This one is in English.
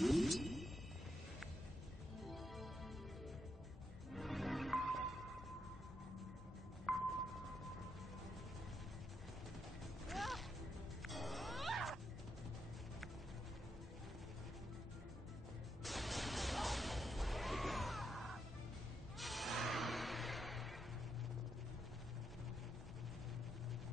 Mm-hmm.